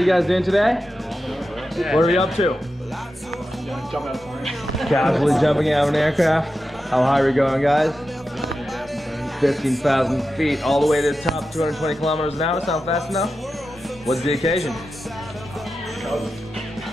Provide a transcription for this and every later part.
you guys doing today? What are we up to? Casually jumping out of an aircraft. How high are we going, guys? 15,000 feet, all the way to the top, 220 kilometers an hour. Sound fast enough? What's the occasion?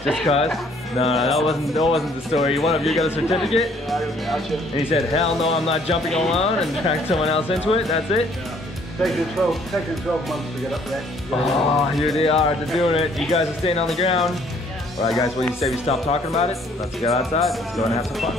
Just cause? No, no, that wasn't that wasn't the story. One of you got a certificate, and he said, "Hell no, I'm not jumping alone," and cracked someone else into it. That's it. Taking 12, taking 12 months to get up there. Oh, here they are. They're doing it. You guys are staying on the ground. All right, guys. What do you say we stop talking about it? Let's get outside. Let's go and have some fun.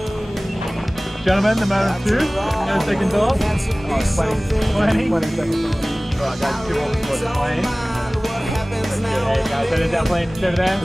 Gentlemen, the matter of two. No second thought. Oh, 20. 20. 20 seconds. Right, guys, two more before the plane. Okay, guys, set it that plane over there.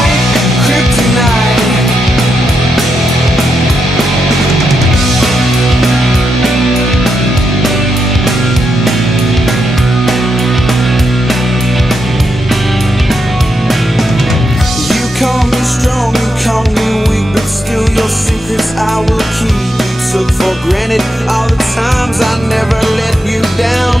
Granted all the times I never let you down.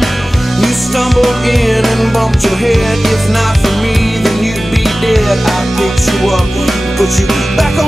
You stumbled in and bumped your head. If not for me, then you'd be dead. I picked you up, put you back on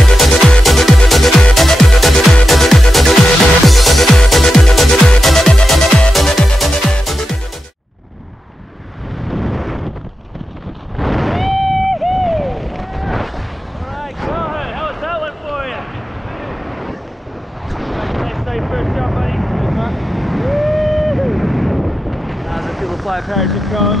fly parachute cone?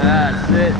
That's it.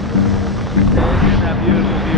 That beautiful, beautiful?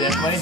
definitely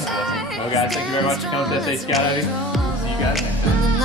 Well, guys, thank you very much for coming to SH Gallery. We'll see you guys next time.